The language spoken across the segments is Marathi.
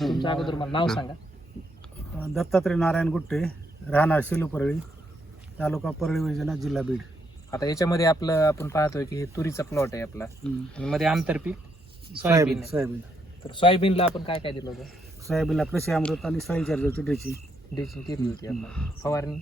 तुमचं अगोदर मला नाव सांगा. दत्तात्रय नारायण गुट्टे राहणार शेलू परळी तालुका परळी योजना जिल्हा बीड. आता याच्यामध्ये आपलं आपण पाहतोय की हे तुरीचा प्लॉट आहे आपला. आणि मध्ये आंतरपीक सोयाबीन सोयाबीन आहे. सोयाबीन. तर सोयाबीनला आपण काय काय दिलं होतं? सोयाबीनला कृषी अमृत आणि सॉईल चार्जरची ड्रेची ड्रेसिंग केली होती आपण फवारणी?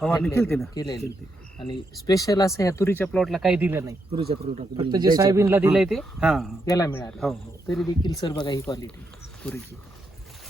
फवारणी केली ना? केलेली. केलती. आणि स्पेशल असं ह्या तुरीच्या प्लॉटला काही दिलं नाही. तुरीच्या प्रोडक्ट फक्त जे सोयाबीनला दिलंय ते हा. याला मिळालं. हो हो. तरी देखील सर बघा ही क्वालिटी तुरीची.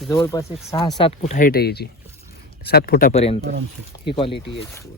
जवळपास एक सहा सात फूट हाईट आहे याची. सात फुटापर्यंत. ही क्वालिटी याची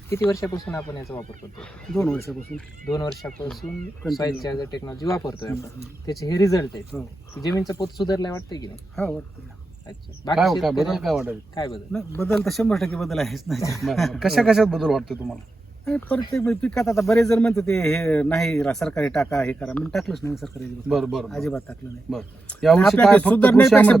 किती वर्षापासून आपण याचा वापर करतो दोन वर्षापासून. दोन वर्षापासून Continue. सॉईल चार्जर टेक्नॉलॉजी वापरतोय आपण. त्याचे हे रिझल्ट आहेत. हो. जमीनचा पोत सुधारलाय वाटतंय की नाही? हा वाटतं अच्छा. काय बाकी काय बदल शेतकऱ्या- काय वाटेल काय बदल? नाही बदल तर शंभर टक्के बदल आहेच नाही कशा कशात बदल वाटतो तुम्हाला? नाही, प्रत्येक म्हणजे पिकात आता बरेच जण म्हणते ते हे नाही रा- सरकारी टाका हे करा. मी टाकलंच नाही सरकारी बर बर बर. अजिबात टाकलं नाही. बर. यावर्षी आपल्या काय फक्त कृषी सुधारण्यापेक्षा अमृत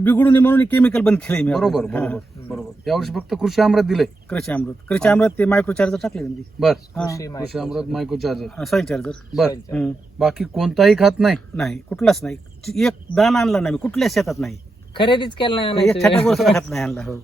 बिघडू नये म्हणून केमिकल बंद केलंय मी बरोबर. बरोबर हा. बरोबर. यावर्षी फक्त कृषी अमृत दिलंय? कृषी अमृत. कृषी अमृत ते मायक्रो चार्जर टाकले म्हणजे बर. Krishi Krishi Amrit myco charger soil charger बर. बाकी कोणताही खात नाही? नाही कुठलाच नाही. एक दाना आणला नाही मी कुठल्याच शेतात नाही. खरेदीच केलं नाही एक आणायचं. आणला हो.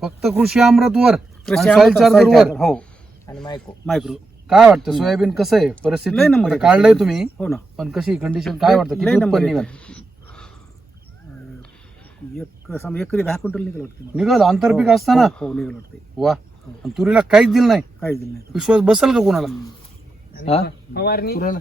फक्त कृषी अमृत वर Krishi soil Amrit charger soil वर. charger, हो. आणि मायको. मायक्रो. काय वाटतं सोयाबीन कसं आहे? परिस्थिती नंबर आहे. काढलंय तुम्ही हो ना. पण कशी कंडिशन काय लय- वाटतं? लय किती नंबर उत्पन्न आहे. निघाल? अं, एक समजा एकरी दहा क्विंटल निघाल वाटतं मला. निघाल आंतरपीक हो, असताना? हो, हो निघाल वाटते. वा. आणि तुरीला काहीच दिलं नाही? काहीच दिलं नाही. विश्वास बसेल का कोणाला? आणि हा? फवारणी? तुरीला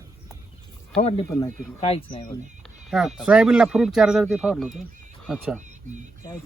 फवारणी पण नाही केली. काहीच नाही. बघा हा, सोयाबीनला फ्रूट चार्जर ते फवारलं होतं. अच्छा.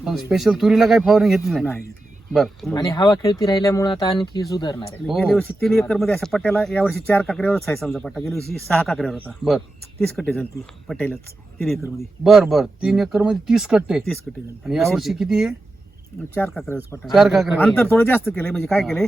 पण. स्पेशल तुरीला काही फवारणी घेतली नाही? नाही घेतली. बर. आणि हवा खेळती राहिल्यामुळे आता आणखी सुधारणार आहे. हो. गेल्या वर्षी तीन एकरमध्ये अशा पट्ट्याला यावर्षी चार काकड्यावरच आहे समजा पट्टा. गेल्या वर्षी सहा काकड्यावर होता. बर. तीस कट्टे झाली ती पट्ट्यालाच तीन एकरमध्ये बर बर. तीन एकरमध्ये तीस कट्टे. तीस कट्टे झाली. आणि यावर्षी किती आहे? चार काकड्यावरच पट्टा. चार काकड्या. अंतर थोडं जास्त केलंय म्हणजे काय केलंय?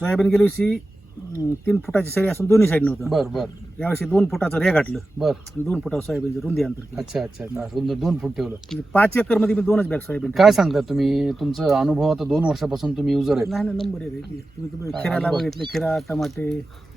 सोयाबीन गेल्या वर्षी अं, तीन फुटाची सरी असून दोन्ही साईड नव्हतं बर बर यावर्षी दोन फुटाचं रे घातलं बर आणि दोन फुटावर सोयाबीनचं रुंदी अंतर केलं अच्छा अच्छा अच्छा सुंदर दोन फूट ठेवलं म्हणजे पाच एकरमध्ये मी दोनच बॅग सोयाबीन काय टाकली. सांगता तुम्ही तुमचा अनुभव आता दोन वर्षापासून तुम्ही युजर आहेत नाही ना नंबर आहे. तुम्ही तुम्ही काय खिराला अनुभव? बघितले खिरा टमाटे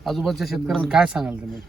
आजूबाजूच्या शेतकऱ्यांना काय सांगाल तुम्ही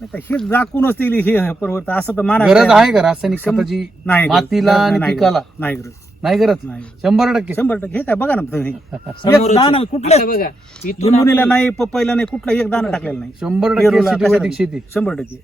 नाही हे दाखवूनच दिली हे परवडतं असं तर माना गरज आहे का रासायनिक खताची नाही गरज. मातीला आणि नाही, पिकाला? नाही गरज नाही गरज नाही. शंभर टक्के. शंभर टक्के. हे काय बघा ना. तुम्ही एक दाना आहे. कुठल्या आता बघा इथून लिंबुनीला आपण- नाही पपईला नाही कुठला एक दाना टाकलेला नाही. शंभर टक्के पेरूला, सिटी कशाला? वैदिक शेती. शंभर टक्के.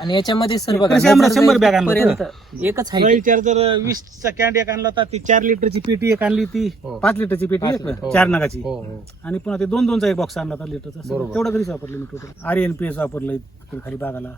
आणि याच्यामध्ये सर बघा कृषी आम्हाला नजर शंभर बॅग आणलं एकच आहे चार्जर वीसचा कॅन्ड एक आणला होता. ती चार लिटरची पेटी एक आणली होती. हो. पाच लिटरची पेटी एक लिटर, चार नगाची. हो हो. आणि पुन्हा ते दोन दोनचा एक बॉक्स आणला होता लिटरचा. बरोबर. तेवढं घरीच वापरलं मी total R N P S वापरलंय तिकडे खाली बागाला.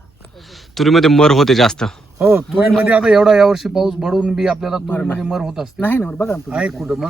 तुरीमध्ये मर होते जास्त. हो तुरीमध्ये आता एवढा यावर्षी पाऊस बडून बी आपल्याला तुरीमध्ये मर होत असते नाही ना बघा ना तुम्ही. आहे कुठं मर?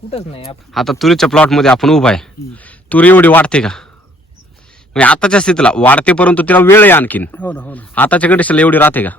कुठंच नाही. आप- आता तुरीच्या प्लॉटमध्ये आपण उभा आहे. तुरी एवढी वाढते का? म्हणजे आताच्या स्थितीला वाढते परंतु तिला वेळ आहे आणखीन. हो ना हो ना. आताच्या कंडिशनला एवढी राहते का?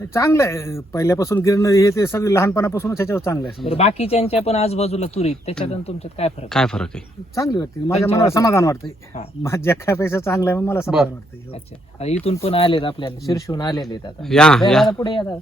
ते चांगलं आहे. पहिल्यापासून गिरणं हे ते सगळं लहानपणापासूनच ह्याच्यावर चांगलं आहे. तर समजा. बाकीच्यांच्या पण आजूबाजूला तुरी त्याच्यात आणि तुमच्यात काय फरक काय फरक आहे? चांगली वाटते. माझ्या मनाला. समाधान वाटतंय. हा. माझ्या खायपेक्षा चांगलं आहे मग मला समाधान वाटतंय. हो. अच्छा. आता इथून पण आलेत आपल्याला शिरशून आलेले आहेत आता. या या या. दादा, पुढे या दादा.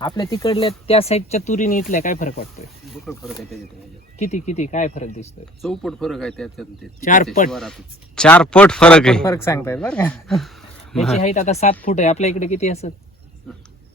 आपल्या तिकडल्या त्या साईडच्या तुरीने इथल्या काय फरक वाटतोय? फरक आहे त्याच्यात किती किती काय फरक दिसतोय? चौपट फरक आहे त्याच्यात ते. चार पट. शिवारातच. चार पट फरक आहे. फरक सांगतायत बरं का. याची हाईट आता सात फूट आहे. आपल्या इकडे किती असेल?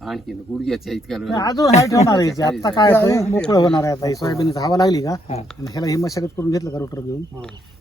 आणखी गुडघ्याच्या इतक्या नाही, अजून हाईट होणार आहे याची. आता काय होतंय, मोकळं होणार आहे आता. सोयाबीनची हवा लागली का? आणि ह्याला ही मशागत करून घेतलं का रोटर घेऊन?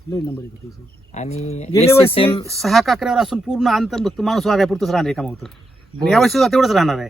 लई नंबर येतो त्याची. आणि गेल्या वर्षी SSM सहा काकऱ्यावर असून पूर्ण अंतर बघतो माणूस वागायपुरतच राहणार काम होतं यावर्षी सुद्धा तेवढंच राहणार आहे.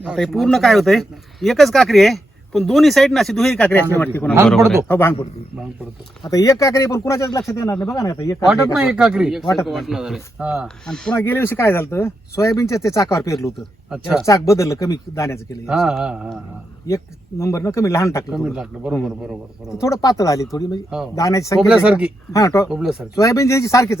आता हे पूर्ण काय होतंय? एकच काकरी आहे पण दोन्ही साईड अशी दुहेरी काकरी असली वाटते कोणाला. भांग पडतो. हो भांग पडतो. भांग पडतो. आता एक काकरी पण कुणाच्याच लक्षात येणार नाही. बघा ना आता एक काकरी वाटत नाही एकाकरी वाटत वाटलं झालं हा. आणि पुन्हा गेल्या वर्षी काय झालं होतं, सोयाबीनच्या ते चाकावर पेरलं होतं. अच्छा. चाक बदललं कमी दाण्याचं केलं हा हा हा हा. एक नंबर न कमी लहान टाकलं कमी थोडं. लागलं बरोबर बरोबर बरोबर. थोडं पातळ आली थोडी म्हणजे हो. दाण्याची संख्या टोपल्यासारखी. हा टो- टोपल्यासारखी. सोयाबीन ज्याची सारखीच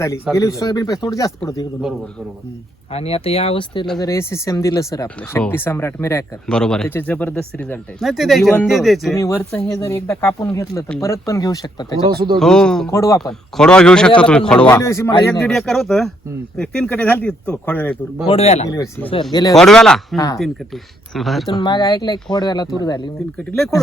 आली. सारखीच गेली आली. सोयाबीन पेक्षा थोडी जास्त पडत एकदम. बरोबर बरोबर. हम्म. आणि आता या अवस्थेला जर एस एस एम दिलं सर आपलं हो. शक्ती सम्राट मिरॅकल बरोबर आहे. त्याचे जबरदस्त रिझल्ट आहेत. नाही ते द्यायचे Even ते though द्यायचे. तुम्ही वरचं हे जर एकदा कापून घेतलं तर परत पण घेऊ शकता थोडं त्याच्यात सुद्धा हो. खोडवा पण. खोडवा घेऊ शकता खोडव्याला तुम्ही खोडवा. गेल्या वर्षी मला आई एक दीड एकर होतं. हम्म. ते तीन कटे झाली तो खोडव्याला गेल्या वर्षी सर गेल्या खोडव्याला हा. तीन कटे. बरं. इथून माग ऐकलंय खोडव्याला तूर झाली. तीन कटे. लय खोड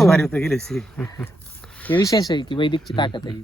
भारी होतं वर्षी हे विशेष आहे की वैदिकची ताकद आहे ही.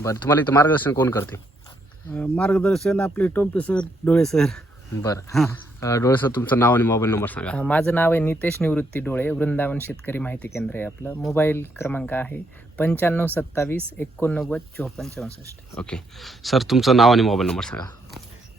बरं तुम्हाला इथं मार्गदर्शन कोण करते? मार्गदर्शन आपले टोंपे सर डोळे सर. बरं. हा. डोळे सर तुमचं नाव आणि मोबाईल नंबर सांगा. माझं नाव आहे नितेश निवृत्ती डोळे वृंदावन शेतकरी माहिती केंद्र आहे आपलं. मोबाईल क्रमांक आहे पंच्याण्णव सत्तावीस एकोणनव्वद चोपन्न चौसष्ट. ओके. सर तुमचं नाव आणि मोबाईल नंबर सांगा.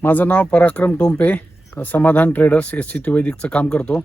माझं नाव Parakram Tompe Samadhan traders S C T वैदिकचं काम करतो.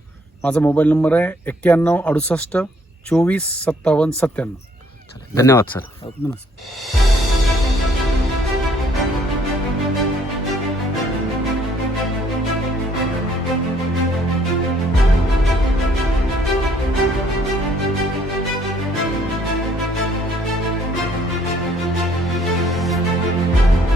माझा मोबाईल नंबर आहे एक्क्याण्णव अडुसष्ट चोवीस सत्तावन्न सत्त्याण्णव. धन्यवाद सर नमस्कार.